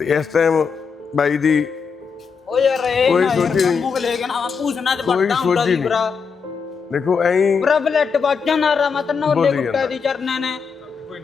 ਤੇ ਇਸ ਟਾਈਮ ਬਾਈ ਦੀ ਓ ਯਾਰ ਇਹ ਕੋਈ ਨਾ ਸੋਚੀ ਨਹੀਂ। ਮੁਗ ਲੈ ਕੇ ਨਾ ਪੂਛਣਾ ਤੇ ਕੋਈ ਵੱਡਾ ਹੁੰਦਾ ਸੋਚੀ ਸੀ ਭਰਾ। ਦੇਖੋ ਐਂ ਭਰਾ ਬਲੱਟ ਬਾਜਾਂ ਨਾ ਰਾ ਮਤ ਨੋਲੇ ਬੋਲੀ ਜਾਂਦਾ। ਦੀ ਚਰਨੇ ਨੇ।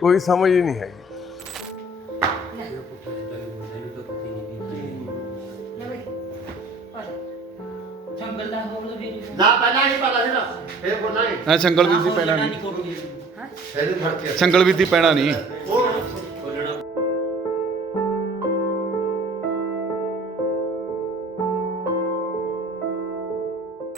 ਕੋਈ ਸਮਝ ਹੀ ਨਹੀਂ ਹੈਗੀ। ਨਾ ਪਹਿਲਾਂ ਨਹੀਂ ਪਤਾ ਸੀ ਨਾ ਫੇਰ ਕੋ ਨਹੀਂ ਹਾਂ ਸੰਗਲ ਵੀ ਦੀ ਪੈਣਾ ਨਹੀਂ। ਫੇਰ ਹੀ ਫੜ ਕੇ ਸੰਗਲ ਵੀ ਦੀ ਪੈਣਾ ਨਹੀਂ। ਹਾਂ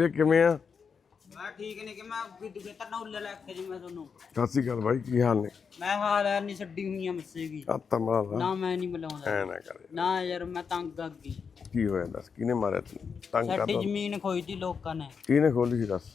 ਵੀਰੇ ਕਿਵੇਂ ਆ? ਮੈਂ ਠੀਕ ਨਹੀਂ ਕਿ ਮੈਂ ਕੇ ਤਰਨਾ ਉੱਲੇ ਲੈ ਕੇ ਜੀ ਮੈਂ ਤੁਹਾਨੂੰ। ਸਤਿ ਸ਼੍ਰੀ ਅਕਾਲ ਬਾਈ ਕੀ ਹਾਲ ਨੇ? ਮੈਂ ਹਾਲ ਹੈ ਨਹੀਂ ਛੱਡੀ ਹੋਈਆਂ ਤਮਰਾ ਦਾ। ਨਾ ਮੈਂ ਨਹੀਂ ਬੁਲਾਉਂਦਾ। ਐ ਨਾ ਕਰੇ ਨਾ ਯਾਰ ਮੈਂ ਤੰਗ ਆ ਗਈ ਕੀ ਹੋਇਆ ਦੱਸ ਕਿਹਨੇ ਮਾਰਿਆ ਤੈਨੂੰ? ਤੰਗ ਸਾਡੀ ਕਰਦਾ। ਜ਼ਮੀਨ ਖੋਈ ਤੀ ਲੋਕਾਂ ਨੇ। ਕਿਹਨੇ ਖੋਲੀ ਸੀ ਦੱਸ?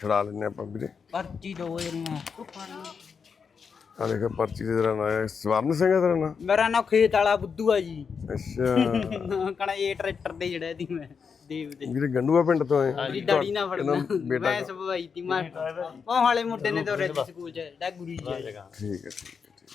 ਛੁਡਾ ਲੈਨੇ ਆਪਾਂ ਵੀਰੇ। ਪਰਚੀ ਦੋ ਜਿਹੜੀਆਂ ਆ ਦੇਖ ਪਰਚੀ ਦੇ ਤੇਰਾ ਨਾਂ ਹੈ। ਸਵਰਨ ਸਿੰਘ ਹੈ ਤੇਰਾ ਨਾਂ? ਮੇਰਾ ਨਾ ਖੇਤ ਵਾਲਾ ਬੁੱਧੂ ਆ ਜੀ। ਅੱਛਾ। ਕਹਣਾ ਇਹ ਟਰੈਕਟਰ ਤੇ ਜਿਹੜਾ ਦੀ ਮੈਂ। ਦੇਵ ਦੇ। ਵੀਰੇ ਗੰਡੂਆ ਪਿੰਡ ਤੋਂ ਆਏ। ਮੇਰੀ ਦਾੜੀ ਨਾ ਫੜਨਾ। ਬੇਟਾ ਮੈਂ ਸਭਵਾਈ ਤੀ ਮਾਸਟਰ ਉਹ ਵਾਲੇ ਮੁੰਡੇ ਨੇ ਤੋਰੇ ਸਕੂਲ ਚ ਡਾ ਗੁਰੀ ਜੀ ਠੀਕ ਹੈ ਠੀਕ ਹੈ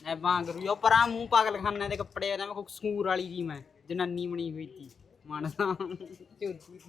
ਮੈਂ ਬਾਂਗ ਰੂ ਉਹ ਪਰਾਂ ਮੂੰਹ ਪਾਗਲ ਖਾਨੇ ਦੇ ਕੱਪੜੇ ਨਾ ਮੈਂ ਸਕੂਰ ਵਾਲੀ ਜੀ ਮੈਂ ਜਨਾਨੀ ਬਣੀ ਹੋਈ ਤੀ। ਮਾਨਸਾ। ਝੋਲੀ ਤੀ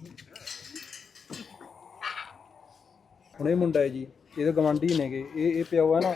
ਹੁਣ ਇਹ ਮੁੰਡਾ ਹੈ ਜੀ ਇਹਦੇ ਗਵਾਂਢੀ ਨੇਗੇ। ਇਹ ਇਹ ਪਿਓ ਹੈ ਨਾ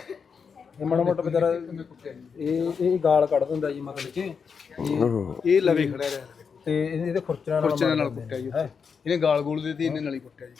ਇਹ ਮਾੜਾ ਮੋਟਾ ਵਿਚਾਰਾ ਇਹ ਇਹ ਗਾਲ ਕੱਢ ਦਿੰਦਾ ਜੀ ਮਤਲਬ ਕਿ ਇਹ ਲਵੇ ਖੜਿਆ ਰਿਹਾ ਤੇ ਇਹਦੇ ਇਹਦੇ ਖੁਰਚਣਾ ਨਾਲ ਖੁਰਚੇ ਨਾਲ ਕੁੱਟਿਆ ਜੀ। ਉੱਥੇ। ਇਹਨੇ ਗਾਲ ਗੋਲ ਦਿੱਤੀ ਇਹਨੇ ਨਾਲ ਹੀ ਕੁੱਟਿਆ ਜੀ।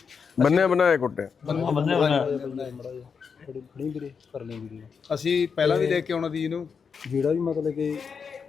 ਥੋੜੀ ਫੜੀ ਵੀਰੇ ਕਰ ਲਈ ਵੀਰੇ ਅਸੀਂ ਪਹਿਲਾਂ ਵੀ ਲੈ ਕੇ ਆਉਣਾ ਦੀ ਇਹਨੂੰ। ਜਿਹੜਾ ਵੀ ਮਤਲਬ ਕਿ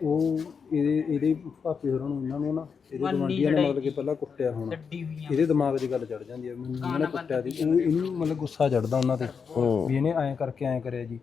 ਉਹ ਇਹਦੇ ਇਹਦੇ ਭਾਪੇ ਹੋਰਾਂ ਨੂੰ ਇਹਨਾਂ ਨੂੰ ਨਾ ਇਹਦੇ ਗਵਾਂਢੀਆਂ ਨੇ ਮਤਲਬ ਕਿ ਪਹਿਲਾਂ ਕੁੱਟਿਆ ਹੋਣਾ। ਇਹਦੇ ਦਿਮਾਗ 'ਚ ਗੱਲ ਚੜ ਜਾਂਦੀ ਹੈ ਮੈਨੂੰ ਇਹਨਾਂ ਨੇ ਕੁੱਟਿਆ ਸੀ ਉਹ ਇਹਨੂੰ ਮਤਲਬ ਗੁੱਸਾ ਚੜਦਾ ਉਹਨਾਂ ਤੇ ਵੀ ਇਹਨੇ ਐਂ ਕਰਕੇ ਐਂ ਕਰਿਆ ਜੀ।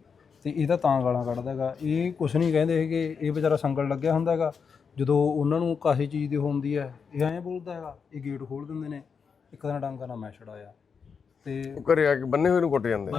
ਤੇ ਇਹਦਾ ਤਾਂ ਗਾਲਾਂ ਕੱਢਦਾ ਹੈਗਾ। ਇਹ ਕੁਛ ਨਹੀਂ ਕਹਿੰਦੇ ਹੈਗੇ। ਇਹ ਵਿਚਾਰਾ ਸੰਗਲ ਲੱਗਿਆ ਹੁੰਦਾ ਹੈਗਾ। ਜਦੋਂ ਉਹਨਾਂ ਨੂੰ ਕਾਹੀ ਚੀਜ਼ ਦੀ ਹੁੰਦੀ ਹੈ ਇਹ ਐਂ ਬੋਲਦਾ ਹੈਗਾ ਇਹ ਗੇਟ ਖੋਲ ਦਿੰਦੇ ਨੇ ਇੱਕ ਦਿਨ ਡਾਂਗਾ ਨਾਲ ਮੈਂ ਛੜਾਇਆ ਤੇ ਉਹ ਘਰੇ ਆ ਕੇ ਬੰਨੇ ਹੋਏ ਨੂੰ ਕੁੱਟ ਜਾਂਦੇ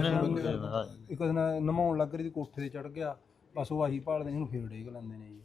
ਇੱਕ ਦਿਨ ਨਮਾਉਣ ਲੱਗ ਰਹੀ ਦੀ ਕੋਠੇ ਤੇ ਚੜ ਗਿਆ ਬਸ ਉਹ ਆਹੀ ਭਾਲਦੇ ਨੇ ਇਹਨੂੰ ਫੇਰ ਡੇਗ ਲੈਂਦੇ ਨੇ ਜੀ।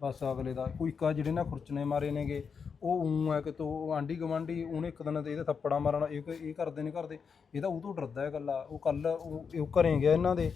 ਬਸ ਅਗਲੇ ਦਾ ਕੋਈ ਕਾ ਜਿਹੜੇ ਨਾ ਖੁਰਚਨੇ ਮਾਰੇ ਨੇਗੇ ਉਹ ਉਂ ਹੈ ਕਿ ਤੋ ਆਂਢੀ ਗਵਾਂਢੀ ਉਹਨੇ ਇੱਕ ਦਿਨ ਤੇ ਇਹਦੇ ਥੱਪੜਾ ਮਾਰਨਾ ਇਹ ਇਹ ਕਰਦੇ ਨੇ ਕਰਦੇ ਇਹ ਤਾਂ ਉਹ ਤੋਂ ਡਰਦਾ ਹੈ ਇਕੱਲਾ ਉਹ ਕੱਲ ਉਹ ਉਹ ਘਰੇ ਗਿਆ ਇਹਨਾਂ ਦੇ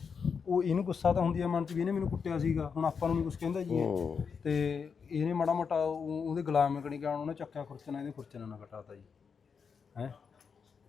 ਉਹ ਇਹਨੂੰ ਗੁੱਸਾ ਤਾਂ ਹੁੰਦੀ ਹੈ ਮਨ ਚ ਵੀ ਇਹਨੇ ਮੈਨੂੰ ਕੁੱਟਿਆ ਸੀਗਾ ਹੁਣ ਆਪਾਂ ਨੂੰ ਨਹੀਂ ਕੁਝ ਕਹਿੰਦਾ ਜੀ ਇਹ। ਤੇ ਇਹਨੇ ਮਾੜਾ ਮੋਟਾ ਉਹ- ਉਹਦੇ ਗੁਲਾਮ ਮਕਣੀ ਗਿਆ ਉਹਨੇ ਚੱਕਿਆ ਖੁਰਚਣਾ ਇਹਦੇ ਖੁਰਚਣਾ ਨਾਲ ਕਟਾਤਾ ਜੀ। ਹੈ?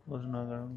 ਉਸ ਨਾਲ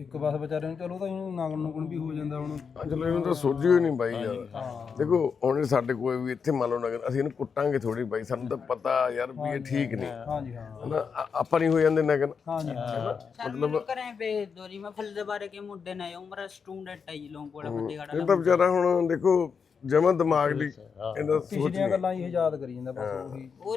ਇੱਕ ਬਸ ਵਿਚਾਰੇ ਨੂੰ ਚਲੋ ਤਾਂ ਇਹਨੂੰ ਨਾਗਣ ਨੂਗਣ ਵੀ ਹੋ ਜਾਂਦਾ ਹੁਣ। ਚਲੋ ਇਹਨੂੰ ਤਾਂ ਸੋਝੀ ਹੋਈ ਨਹੀਂ ਬਾਈ ਯਾਰ। ਦੇਖੋ ਹੁਣ ਸਾਡੇ ਕੋਲ ਵੀ ਇੱਥੇ ਮੰਨ ਲਓ ਨਗਰ ਅਸੀਂ ਇਹਨੂੰ ਕੁੱਟਾਂਗੇ ਥੋੜੀ ਬਾਈ ਸਾਨੂੰ ਤਾਂ ਪਤਾ ਯਾਰ ਵੀ ਇਹ ਠੀਕ ਨਹੀਂ। ਹਾਂਜੀ ਹਾਂ। ਹਨਾ ਆ- ਆਪਾਂ ਨਹੀਂ ਹੋ ਜਾਂਦੇ ਨਗਰ ਹਾਂਜੀ ਮਤਲਬ ਕਰੇ ਭੇਜ ਦੋ ਜੀ ਮੈਂ ਫੁੱਲ ਦੇ ਬਾਰੇ ਕੇ ਮੁੰਡੇ ਨੇ ਉਮਰ ਸਟੂਡੈਂਟ ਹੈ ਜੀ ਲੋਂਗ ਕੋਲ ਫਤਿਹਗੜ੍ਹ ਇਹ ਤਾਂ ਵਿਚਾਰਾ ਹੁਣ ਦੇਖੋ ਜਮਾ ਦਿਮਾਗ ਦੀ ਇਹਦਾ ਸੋਚ ਪਿਛਲੀਆਂ ਗੱਲਾਂ ਹੀ ਇਹ ਯਾਦ ਕਰੀ ਜਾਂਦਾ ਬਸ ਉਹੀ। ਉਹ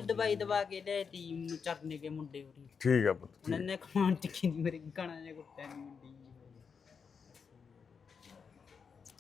ਦਵਾਈ ਦਵਾ ਕੇ ਲੈ ਟੀਮ ਨੂੰ ਚਰਨੇ ਕੇ ਮੁੰਡੇ ਉਰੀ। ਠੀਕ ਆ ਪੁੱਤ ਉਹਨਾਂ ਨੇ ਕਮਾਂਡ ਟਿੱਕੀ ਨਹੀਂ ਮੇਰੇ ਗਾਣਾ ਕੁੱਟਿਆ ਨਹੀਂ ਮੁੰਡੀ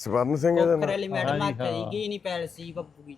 ਸਵਰਨ ਸਿੰਘ ਇਹਦਾ ਨਾਂ? ਕਰਲੀ ਮੈਡਮ ਆ ਕਰੀ ਗਈ ਨਹੀਂ ਪੈਲ ਸੀ ਬੱਬੂ ਕੀ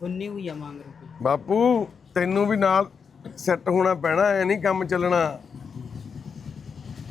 ਗੁੰਨੀ ਹੋਈ ਆ ਮੰਗ ਰੁਪਏ ਬਾਪੂ ਤੈਨੂੰ ਵੀ ਨਾਲ ਸੈੱਟ ਹੋਣਾ ਪੈਣਾ ਐ ਨਹੀਂ ਕੰਮ ਚੱਲਣਾ।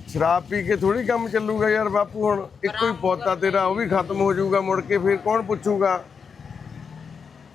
ਸ਼ਰਾਬ ਪੀ ਕੇ ਥੋੜੀ ਕੰਮ ਚੱਲੂਗਾ ਯਾਰ ਬਾਪੂ ਹੁਣ। ਇੱਕੋ ਹੀ ਪੋਤਾ ਤੇਰਾ ਉਹ ਵੀ ਖਤਮ ਹੋ ਜਾਊਗਾ ਮੁੜ ਕੇ ਫਿਰ ਕੌਣ ਪੁੱਛੂਗਾ?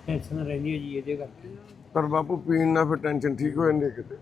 ਟੈਨਸ਼ਨ ਰਹਿੰਦੀ ਹੈ ਜੀ ਇਹਦੇ ਕਰਕੇ। ਪਰ ਬਾਪੂ ਪੀਣ ਨਾਲ ਫਿਰ ਟੈਨਸ਼ਨ ਠੀਕ ਹੋ ਜਾਂਦੀ ਹੈ ਕਿਤੇ।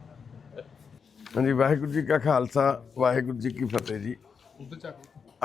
ਹਾਂਜੀ ਵਾਹਿਗੁਰੂ ਜੀ ਕਾ ਖਾਲਸਾ ਵਾਹਿਗੁਰੂ ਜੀ ਕੀ ਫਤਿਹ ਜੀ।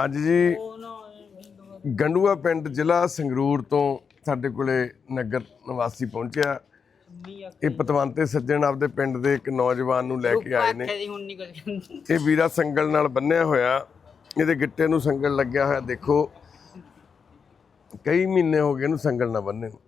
ਅੱਜ ਜੀ ਗੰਡੂਆ ਪਿੰਡ ਜ਼ਿਲ੍ਹਾ ਸੰਗਰੂਰ ਤੋਂ ਸਾਡੇ ਕੋਲੇ ਨਗਰ ਨਿਵਾਸੀ ਪਹੁੰਚਿਆ। ਇਹ ਪਤਵੰਤੇ ਸੱਜਣ ਆਪਦੇ ਪਿੰਡ ਦੇ ਇੱਕ ਨੌਜਵਾਨ ਨੂੰ ਲੈ ਕੇ ਆਏ ਨੇ। ਇਹ ਵੀਰਾ ਸੰਗਲ ਨਾਲ ਬੰਨਿਆ ਹੋਇਆ। ਇਹਦੇ ਗਿੱਟੇ ਨੂੰ ਸੰਗਲ ਲੱਗਿਆ ਹੋਇਆ ਦੇਖੋ। ਕਈ ਮਹੀਨੇ ਹੋ ਗਏ ਇਹਨੂੰ ਸੰਗਲ ਨਾਲ ਬੰਨੇ ਨੂੰ।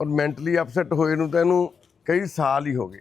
ਔਰ ਮੈਂਟਲੀ ਅਪਸੈਟ ਹੋਏ ਨੂੰ ਤਾਂ ਇਹਨੂੰ ਕਈ ਸਾਲ ਹੀ ਹੋ ਗਏ।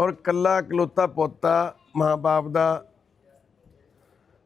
ਔਰ ਕੱਲਾ ਇਕਲੌਤਾ ਪੋਤਾ ਮਾਂ-ਬਾਪ ਦਾ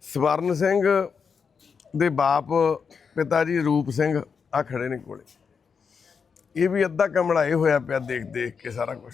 ਸਵਰਨ ਸਿੰਘ ਦੇ ਬਾਪ ਪਿਤਾ ਜੀ ਰੂਪ ਸਿੰਘ ਆ ਖੜੇ ਨੇ ਕੋਲੇ। ਇਹ ਵੀ ਅੱਧਾ ਕਮੜਾਏ ਹੋਇਆ ਪਿਆ ਦੇਖ ਦੇਖ ਕੇ ਸਾਰਾ ਕੁਝ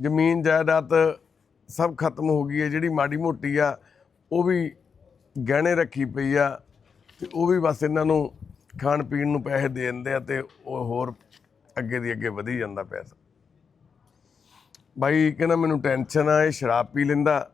ਜ਼ਮੀਨ ਜਾਇਦਾਦ ਸਭ ਖਤਮ ਹੋ ਗਈ ਹੈ, ਜਿਹੜੀ ਮਾੜੀ ਮੋਟੀ ਆ, ਉਹ ਵੀ ਗਹਿਣੇ ਰੱਖੀ ਪਈ ਆ ਤੇ ਉਹ ਵੀ ਬਸ ਇਹਨਾਂ ਨੂੰ ਖਾਣ ਪੀਣ ਨੂੰ ਪੈਸੇ ਦੇ ਦਿੰਦੇ ਆ ਤੇ ਉਹ ਹੋਰ ਅੱਗੇ ਦੀ ਅੱਗੇ ਵਧੀ ਜਾਂਦਾ ਪੈਸਾ। ਬਾਈ ਕਹਿੰਦਾ ਮੈਨੂੰ ਟੈਨਸ਼ਨ ਆ, ਇਹ ਸ਼ਰਾਬ ਪੀ ਲੈਂਦਾ।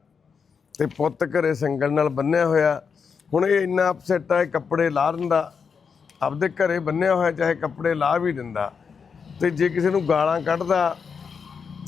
ਤੇ ਪੁੱਤ ਘਰੇ ਸੰਗਲ ਨਾਲ ਬੰਨਿਆ ਹੋਇਆ। ਹੁਣ ਇਹ ਇੰਨਾ ਅਪਸੈਟ ਆ ਕੱਪੜੇ ਲਾ ਦਿੰਦਾ। ਆਪਦੇ ਘਰੇ ਬੰਨਿਆ ਹੋਇਆ, ਚਾਹੇ ਕੱਪੜੇ ਲਾ ਵੀ ਦਿੰਦਾ। ਤੇ ਜੇ ਕਿਸੇ ਨੂੰ ਗਾਲਾਂ ਕੱਢਦਾ,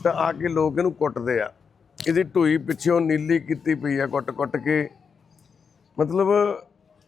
ਤਾਂ ਆ ਕੇ ਲੋਕ ਇਹਨੂੰ ਕੁੱਟਦੇ ਆ। ਇਹਦੀ ਢੂਈ ਪਿੱਛੋਂ ਨੀਲੀ ਕੀਤੀ ਪਈ ਆ ਕੁੱਟ-ਕੁੱਟ ਕੇ। ਮਤਲਬ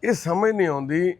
ਇਹ ਸਮਝ ਨਹੀਂ ਆਉਂਦੀ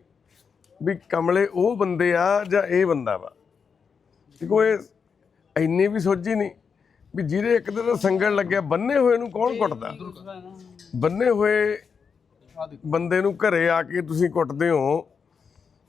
ਵੀ ਕਮਲੇ ਉਹ ਬੰਦੇ ਆ ਜਾਂ ਇਹ ਬੰਦਾ ਵਾ। ਦੇਖੋ ਇਹ ਇੰਨੀ ਵੀ ਸੋਝੀ ਨਹੀਂ। ਵੀ ਜਿਹਦੇ ਇੱਕ ਦਿਨ ਸੰਗਲ ਲੱਗਿਆ ਬੰਨੇ ਹੋਏ ਨੂੰ ਕੌਣ ਕੁੱਟਦਾ? ਬੰਨੇ ਹੋਏ ਬੰਦੇ ਨੂੰ ਘਰੇ ਆ ਕੇ ਤੁਸੀਂ ਕੁੱਟਦੇ ਹੋ।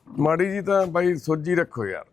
ਮਾੜੀ ਜੀ ਤਾਂ ਬਾਈ ਸੋਝੀ ਰੱਖੋ ਯਾਰ।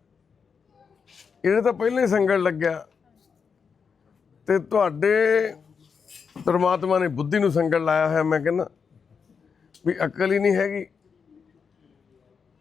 ਇਹਨੇ ਤਾਂ ਪਹਿਲਾਂ ਹੀ ਸੰਗਲ ਲੱਗਿਆ। ਤੇ ਤੁਹਾਡੇ ਪਰਮਾਤਮਾ ਨੇ ਬੁੱਧੀ ਨੂੰ ਸੰਗਲ ਲਾਇਆ ਹੋਇਆ ਮੈਂ ਕਹਿੰਦਾ ਵੀ ਅਕਲ ਹੀ ਨਹੀਂ ਹੈਗੀ।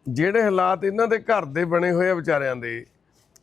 ਜਿਹੜੇ ਹਾਲਾਤ ਇਹਨਾਂ ਦੇ ਘਰ ਦੇ ਬਣੇ ਹੋਏ ਆ ਵਿਚਾਰਿਆਂ ਦੇ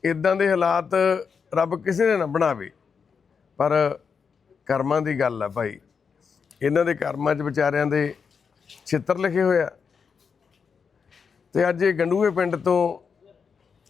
ਇਦਾਂ ਦੇ ਹਾਲਾਤ ਰੱਬ ਕਿਸੇ ਨੇ ਨਾ ਬਣਾਵੇ। ਪਰ ਕਰਮਾਂ ਦੀ ਗੱਲ ਆ ਭਾਈ। ਇਹਨਾਂ ਦੇ ਕਰਮਾਂ 'ਚ ਵਿਚਾਰਿਆਂ ਦੇ ਛਿੱਤਰ ਲਿਖੇ ਹੋਇਆ ਤੇ ਅੱਜ ਇਹ ਗੰਡੂਏ ਪਿੰਡ ਤੋਂ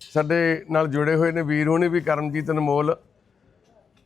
ਸਾਡੇ ਨਾਲ ਜੁੜੇ ਹੋਏ ਨੇ ਵੀਰ ਹੋਣੀ ਵੀ ਕਰਮਜੀਤ ਅਨਮੋਲ।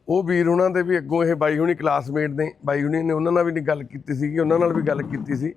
ਉਹ ਵੀਰ ਉਹਨਾਂ ਦੇ ਵੀ ਅੱਗੋਂ ਇਹ ਬਾਈ ਹੁਣੀ ਕਲਾਸਮੇਟ ਨੇ। ਬਾਈ ਹੁਣੀ ਨੇ ਉਹਨਾਂ ਨਾਲ ਵੀ ਨੀ ਗੱਲ ਕੀਤੀ ਸੀਗੀ, ਉਹਨਾਂ ਨਾਲ ਵੀ ਗੱਲ ਕੀਤੀ ਸੀ।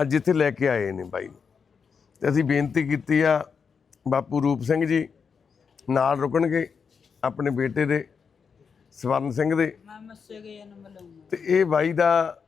ਅੱਜ ਇੱਥੇ ਲੈ ਕੇ ਆਏ ਨੇ ਬਾਈ। ਨੂੰ ਤੇ ਅਸੀਂ ਬੇਨਤੀ ਕੀਤੀ ਆ ਬਾਪੂ ਰੂਪ ਸਿੰਘ ਜੀ ਨਾਲ ਰੁਕਣਗੇ। ਆਪਣੇ ਬੇਟੇ ਦੇ ਸਵਰਨ ਸਿੰਘ ਦੇ। ਮੈਂ ਮੱਸੇ ਗਏ ਨਾ। ਮਲਾਉਂਗਾ ਤੇ ਇਹ ਬਾਈ ਦਾ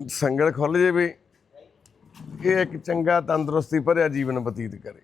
ਸੰਗਲ ਖੁੱਲ ਜਾਵੇ ਇਹ ਇੱਕ ਚੰਗਾ ਤੰਦਰੁਸਤੀ ਭਰਿਆ ਜੀਵਨ ਬਤੀਤ ਕਰੇ।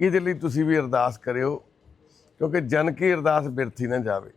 ਇਹਦੇ ਲਈ ਤੁਸੀਂ ਵੀ ਅਰਦਾਸ ਕਰਿਓ ਕਿਉਂਕਿ ਜਨ ਕੀ ਅਰਦਾਸ ਬਿਰਥੀ ਨਾ ਜਾਵੇ।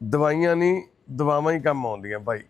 ਦਵਾਈਆਂ ਨਹੀਂ ਦਵਾਵਾਂ ਹੀ ਕੰਮ ਆਉਂਦੀਆਂ ਭਾਈ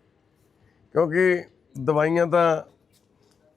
ਕਿਉਂਕਿ ਦਵਾਈਆਂ ਤਾਂ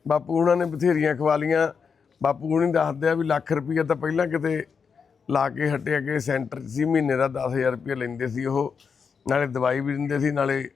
ਬਾਪੂ ਉਹਨਾਂ ਨੇ ਬਥੇਰੀਆਂ ਖਵਾ ਲੀਆਂ ਬਾਪੂ ਹੁਣੀ ਦੱਸਦੇ ਆ ਵੀ ਲੱਖ ਰੁਪਈਆ ਤਾਂ ਪਹਿਲਾਂ ਕਿਤੇ ਲਾ ਕੇ ਹਟਿਆ ਕਿ ਸੈਂਟਰ 'ਚ ਸੀ, ਮਹੀਨੇ ਦਾ 10000 ਰੁਪਏ ਲੈਂਦੇ ਸੀ ਉਹ। ਨਾਲੇ ਦਵਾਈ ਵੀ ਦਿੰਦੇ ਸੀ, ਨਾਲੇ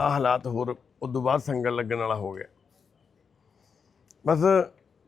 ਆ ਹਾਲਾਤ ਹੋਰ ਉਦੋਂ ਬਾਅਦ ਸੰਗਲ ਲੱਗਣ ਵਾਲਾ ਹੋ ਗਿਆ। ਬਸ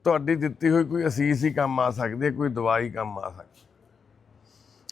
ਤੁਹਾਡੀ ਦਿੱਤੀ ਹੋਈ ਕੋਈ ਅਸੀਸ ਹੀ ਕੰਮ ਆ ਸਕਦੀ ਹੈ, ਕੋਈ ਦਵਾਈ ਕੰਮ ਆ ਸਕਦੀ।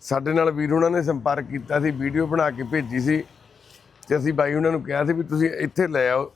ਸਾਡੇ ਨਾਲ ਵੀਰ ਉਹਨਾਂ ਨੇ ਸੰਪਰਕ ਕੀਤਾ ਸੀ, ਵੀਡੀਓ ਬਣਾ ਕੇ ਭੇਜੀ ਸੀ ਤੇ ਅਸੀਂ ਬਾਈ ਉਹਨਾਂ ਨੂੰ ਕਿਹਾ ਸੀ ਵੀ ਤੁਸੀਂ ਇੱਥੇ ਲੈ ਆਓ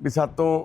ਵੀ ਸਾਤੋਂ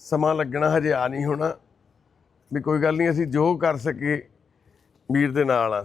ਸਮਾਂ ਲੱਗਣਾ ਹਜੇ ਆ ਨਹੀਂ ਹੋਣਾ। ਵੀ ਕੋਈ ਗੱਲ ਨਹੀਂ ਅਸੀਂ ਜੋ ਕਰ ਸਕੇ ਵੀਰ ਦੇ ਨਾਲ ਆ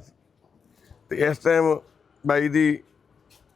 ਤੇ ਇਸ ਟਾਈਮ ਬਾਈ ਦੀ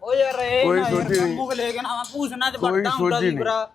ਓ ਯਾਰ ਇਹ ਕੋਈ ਨਾ ਸੋਝੀ ਨਹੀਂ। ਕੰਮੂ ਲੈ ਕੇ ਨਾ ਪੂਛਣਾ ਤੇ ਵੱਡਾ ਹੁੰਦਾ ਨਹੀਂ। ਬਰਾ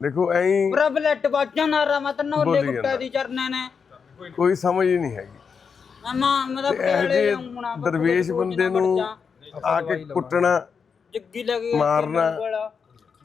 ਦੇਖੋ ਐਂ ਬਰਾ ਬਲੱਟ ਬਾਜਾਂ ਨਾ ਰਾ ਮਤ ਨੋਲੇ ਬੋਲੀ ਕੁੱਟਾ। ਦੀ ਚਰਨੇ ਨੇ। ਕੋਈ ਸਮਝ ਹੀ ਨਹੀਂ ਹੈਗੀ। ਮਾਂ ਮੈਂ ਤਾਂ ਤੇ ਇਹੋ ਪਟਿਆਲੇ ਜਿਹੇ ਆਉਣਾ ਦਰਵੇਸ਼ ਬੰਦੇ ਨੂੰ ਆ ਕੇ ਕੁੱਟਣਾ ਜੱਗੀ ਲੱਗੇ ਮਾਰਨਾ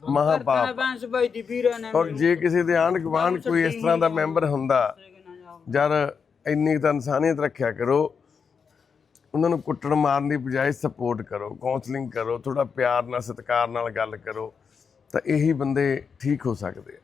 ਮਹਾਪਾਪ ਬੰਸ ਬਾਈ ਦੀ ਵੀਰਾਂ ਨੇ ਔਰ ਜੇ ਕਿਸੇ ਦੇ ਆਂਢ ਗੁਆਂਢ ਕੋਈ ਇਸ ਤਰ੍ਹਾਂ ਦਾ ਮੈਂਬਰ ਹੁੰਦਾ ਯਾਰ ਇੰਨੀ ਤਾਂ ਇਨਸਾਨੀਅਤ ਰੱਖਿਆ ਕਰੋ। ਉਹਨਾਂ ਨੂੰ ਕੁੱਟਣ ਮਾਰਨ ਦੀ ਬਜਾਏ ਸਪੋਰਟ ਕਰੋ ਕਾਉਂਸਲਿੰਗ ਕਰੋ ਥੋੜਾ ਪਿਆਰ ਨਾਲ, ਸਤਿਕਾਰ ਨਾਲ ਗੱਲ ਕਰੋ, ਤਾਂ ਇਹੀ ਬੰਦੇ ਠੀਕ ਹੋ ਸਕਦੇ ਆ।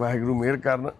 ਵਾਹਿਗੁਰੂ ਮਿਹਰ ਕਰਨ,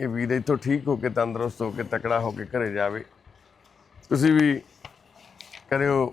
ਇਹ ਵੀਰ ਇੱਥੋਂ ਠੀਕ ਹੋ ਕੇ, ਤੰਦਰੁਸਤ ਹੋ ਕੇ, ਤਕੜਾ ਹੋ ਕੇ ਘਰੇ ਜਾਵੇ। ਤੁਸੀਂ ਵੀ ਕਰਿਓ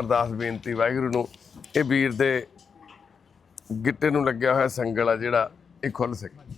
ਅਰਦਾਸ ਬੇਨਤੀ ਵਾਹਿਗੁਰੂ ਨੂੰ। ਇਹ ਵੀਰ ਦੇ ਗਿੱਟੇ ਨੂੰ ਲੱਗਿਆ ਹੋਇਆ ਸੰਗਲ ਆ ਜਿਹੜਾ, ਇਹ ਖੁੱਲ ਸਕੇ।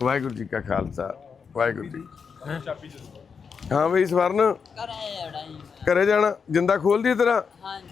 ਵਾਹਿਗੁਰੂ ਜੀ ਕਾ ਖਾਲਸਾ ਵਾਹਿਗੁਰੂ ਜੀ ਹਾਂ? ਬਈ ਸਵਰਨ। ਕਰੇ ਅੜਾਈ ਘਰੇ ਜਾਣਾ ਜਿੰਦਾ ਖੋਲਦੀ ਤੇਰਾ? ਹਾਂਜੀ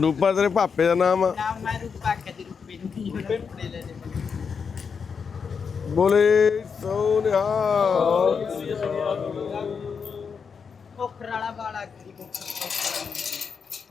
ਰੂਪਾ ਤੇਰੇ ਭਾਪੇ ਦਾ ਨਾਮ ਆ। ਨਾ ਮੈਂ ਰੂਪਾ ਕੇ ਦੀ ਰੂਪੇ ਨੂੰ ਕੱਪੜੇ ਲੈ ਲੈ ਬੋਲੇ ਸੋਨਿਹਾ ਕੋਖਰ ਵਾਲਾ ਬਾਲਾ ਕੀ ਕੋਖਰ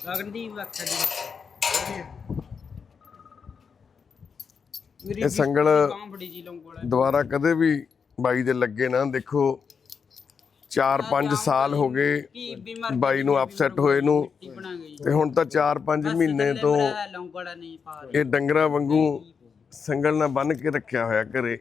ਗਗਨਦੀਪ ਅੱਖਰ ਦੀ। ਇਹ ਸੰਗਲ ਦੁਬਾਰਾ ਕਦੇ ਵੀ ਬਾਈ ਦੇ ਲੱਗੇ ਨਾ ਦੇਖੋ 4-5 ਸਾਲ ਹੋ ਗਏ ਬਾਈ ਨੂੰ ਅਪਸੈਟ ਹੋਏ ਨੂੰ। ਤੇ ਹੁਣ ਤਾਂ 4-5 ਮਹੀਨੇ ਤੋਂ ਇਹ ਡੰਗਰਾਂ ਵਾਂਗੂ ਸੰਗਲ ਨਾਲ ਬੰਨ ਕੇ ਰੱਖਿਆ ਹੋਇਆ ਘਰੇ।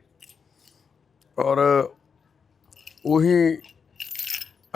ਔਰ ਉਹੀ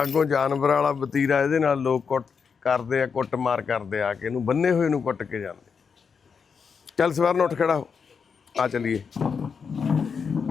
ਅੱਗੋਂ ਜਾਨਵਰ ਵਾਲਾ ਵਤੀਰਾ ਇਹਦੇ ਨਾਲ ਲੋਕ ਕੁੱਟ ਕਰਦੇ ਆ ਕੁੱਟ ਮਾਰ ਕਰਦੇ ਆ ਕੇ ਇਹਨੂੰ ਬੰਨੇ ਹੋਏ ਨੂੰ ਕੁੱਟ ਕੇ ਜਾਂਦੇ। ਚੱਲ ਸਵਾਰਨ ਉੱਠ ਖੜਾ ਹੋ। ਆ ਚਲੀਏ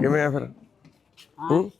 ਕਿਵੇਂ ਆ ਫਿਰ ਹੂੰ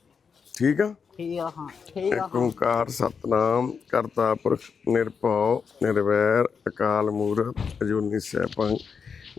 ਠੀਕ ਆ ਠੀਕ ਆ ਹਾਂ ਠੀਕ ਆ ਏਕ ਓੰਕਾਰ ਸਤਨਾਮ ਕਰਤਾ ਪੁਰਖ ਨਿਰਭਉ ਨਿਰਵੈਰ ਅਕਾਲ ਮੂਰਤ ਅਜੂਨੀ ਸੈਭੰ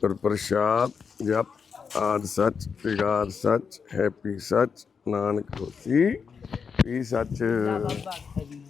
ਗੁਰ ਪ੍ਰਸਾਦ ਜਪ ਆਦ ਸੱਚ ਵਿਗਾਰ ਸੱਚ ਹੈਪੀ ਸੱਚ ਨਾਨਕ ਹੋਸੀ ਵੀ ਸੱਚ ਬਾਬਾ ਜੀ